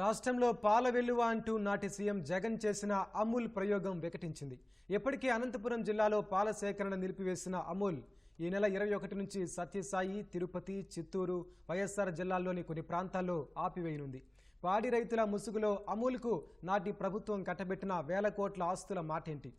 రాష్ట్రంలో పాల వెల్లువ అంటూ నాటి సీఎం జగన్ చేసిన అమూల్ ప్రయోగం వికటించింది. ఇప్పటికే అనంతపురం జిల్లాలో పాల సేకరణ నిలిపివేసిన అమూల్ ఈ నెల ఇరవై ఒకటి నుంచి సత్యసాయి తిరుపతి చిత్తూరు వైఎస్ఆర్ జిల్లాల్లోని కొన్ని ప్రాంతాల్లో ఆపివేయనుంది. పాడి రైతుల ముసుగులో అమూల్కు నాటి ప్రభుత్వం కట్టబెట్టిన వేల కోట్ల ఆస్తుల మాటేంటి?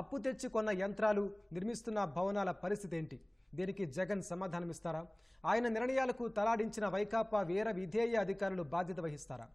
అప్పు తెచ్చి కొన్న యంత్రాలు నిర్మిస్తున్న భవనాల పరిస్థితి ఏంటి దీనికి జగన్ సమాధానమిస్తారా? ఆయన నిర్ణయాలకు తలాడించిన వైకాపా వీర విధేయ అధికారులు బాధ్యత వహిస్తారా?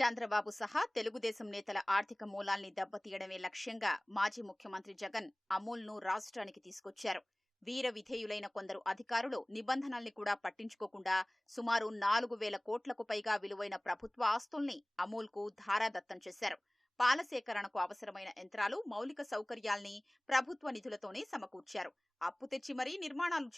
చంద్రబాబు సహా తెలుగుదేశం నేతల ఆర్థిక మూలాల్ని దెబ్బతీయడమే లక్ష్యంగా మాజీ ముఖ్యమంత్రి జగన్ అమూల్ను రాష్ట్రానికి తీసుకొచ్చారు. వీర విధేయులైన కొందరు అధికారులు నిబంధనల్ని కూడా పట్టించుకోకుండా సుమారు నాలుగు వేల కోట్లకు పైగా విలువైన ప్రభుత్వ ఆస్తుల్ని అమూల్కు ధారాదత్తం చేశారు. పాల సేకరణకు అవసరమైన యంత్రాలు మౌలిక సౌకర్యాల్ని ప్రభుత్వ నిధులతోనే సమకూర్చారు. అప్పు తెచ్చి మరీ నిర్మాణాలు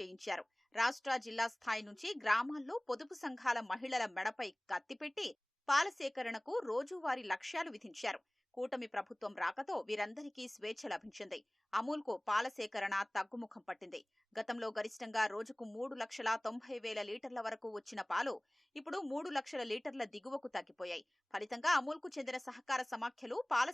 చేయించారు. రాష్ట్ర జిల్లా స్థాయి నుంచి గ్రామాల్లో పొదుపు సంఘాల మహిళల మెడపై కత్తిపెట్టి పాల సేకరణకు రోజువారీ లక్ష్యాలు విధించారు. కూటమి ప్రభుత్వం రాకతో వీరందరికీ స్వేచ్ఛ లభించింది. అమూల్కు పాల సేకరణ తగ్గుముఖం పట్టింది. గతంలో గరిష్టంగా రోజుకు మూడు లక్షల తొంభై వేల లీటర్ల వరకు వచ్చిన పాలు ఇప్పుడు మూడు లక్షల లీటర్ల దిగువకు తగ్గిపోయాయి. ఫలితంగా అమూల్కు చెందిన సహకార సమాఖ్యలు పాల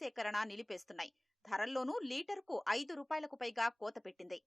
సేకరణ నిలిపేస్తున్నాయి. ధరల్లోనూ లీటర్కు ఐదు రూపాయలకు పైగా కోత పెట్టింది.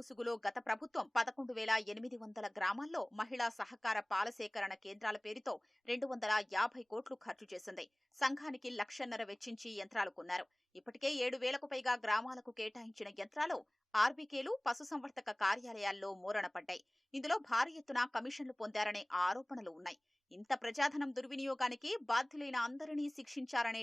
ముసుగులో గత ప్రభుత్వం పదకొండు వేల ఎనిమిది వందల గ్రామాల్లో మహిళా సహకార పాలసేకరణ కేంద్రాల పేరుతో రెండు వందల యాభై కోట్లు ఖర్చు చేసింది. సంఘానికి లక్షన్నర వెచ్చించి యంత్రాలు కొన్నారు. ఇప్పటికే ఏడు వేలకు పైగా గ్రామాలకు కేటాయించిన యంత్రాలు ఆర్బీకేలు పశుసంవర్ధక కార్యాలయాల్లో మూరణపడ్డాయి ఇందులో భారీ ఎత్తున కమిషన్లు పొందారనే ఆరోపణలు ఉన్నాయి. ఇంత ప్రజాధనం దుర్వినియోగానికి బాధ్యులైన అందరినీ శిక్షించారనే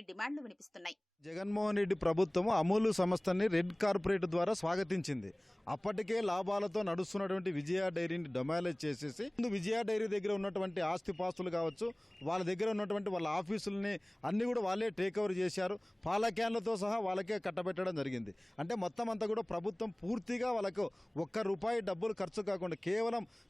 డిమాండ్లు వినిపిస్తున్నాయి. జగన్మోహన్ రెడ్డి ప్రభుత్వం అమూలు సంస్థని రెడ్ కార్పొరేట్ ద్వారా స్వాగతించింది. అప్పటికే లాభాలతో నడుస్తున్నటువంటి విజయ డైరీని డొమాలైజ్ చేసేసి ముందు విజయ డైరీ దగ్గర ఉన్నటువంటి ఆస్తిపాస్తులు కావచ్చు వాళ్ళ దగ్గర ఉన్నటువంటి వాళ్ళ ఆఫీసులని అన్ని కూడా వాళ్ళే టేక్ ఓవర్ చేశారు. పాల క్యాన్లతో సహా వాళ్ళకే కట్టబెట్టడం జరిగింది. అంటే మొత్తం అంతా కూడా ప్రభుత్వం పూర్తిగా వాళ్ళకు ఒక్క రూపాయి డబ్బులు ఖర్చు కాకుండా కేవలం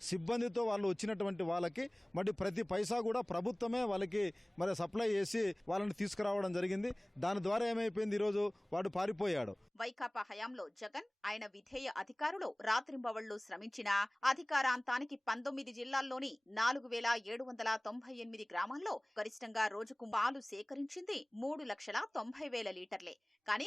సిబ్బందితో వాళ్ళు వచ్చినటువంటి వాళ్ళకి మరి ప్రతి పైసా కూడా ప్రభుత్వమే వాళ్ళకి మరి సప్లై చేసి వాళ్ళని తీసుకురావడం జరిగింది. దాని ద్వారా ఏమైపోయింది ఈరోజు? వాడు పారిపోయాడు. వైకాపా హయాంలో జగన్ ఆయన విధేయ అధికారులు రాత్రింబవళ్ళు శ్రమించిన అధికారాంతానికి పంతొమ్మిది జిల్లాల్లోని నాలుగు వేల ఏడు వందల తొంభై ఎనిమిది గ్రామాల్లో గరిష్టంగా రోజుకు పాలు సేకరించింది మూడు లక్షల తొంభై వేల లీటర్లే. కానీ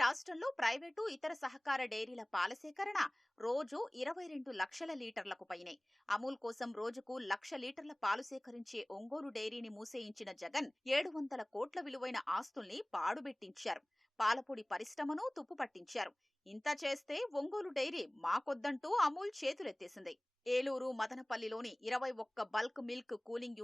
రాష్ట్రంలో ప్రైవేటు ఇతర సహకార డైరీల పాలసీ సేకరణ రోజు ఇరవై రెండు లక్షల లీటర్లకు పైనే. అమూల్ కోసం రోజుకు లక్ష లీటర్ల పాలు సేకరించే ఒంగోలు డైరీని మూసేయించిన జగన్ ఏడు వందల కోట్ల విలువైన ఆస్తుల్ని పాడుబెట్టించారు. పాలపొడి పరిశ్రమను తుప్పుపట్టించారు ఇంత చేస్తే ఒంగోలు డైరీ మాకొద్దంటూ అమూల్ చేతులెత్తేసింది. ఏలూరు మదనపల్లిలోని ఇరవై ఒక్క బల్క్ మిల్క్ కూలింగ్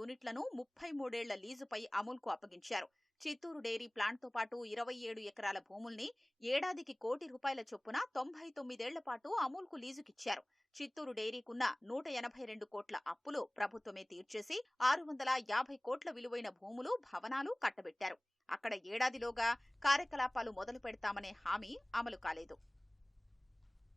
యూనిట్లను ముప్పై మూడేళ్ళ లీజుపై అమూల్కు అప్పగించారు. చిత్తూరు డైరీ ప్లాంట్తో పాటు ఇరవై ఏడు ఎకరాల భూముల్ని ఏడాదికి కోటి రూపాయల చొప్పున తొంభై తొమ్మిదేళ్ళ పాటు అమూల్కు లీజుకిచ్చారు. చిత్తూరు డైరీకున్న నూట ఎనభై రెండు కోట్ల అప్పులు ప్రభుత్వమే తీర్చేసి ఆరు వందల యాభై కోట్ల విలువైన భూములు భవనాలు కట్టబెట్టారు. అక్కడ ఏడాదిలోగా కార్యకలాపాలు మొదలు పెడతామనే హామీ అమలు కాలేదు.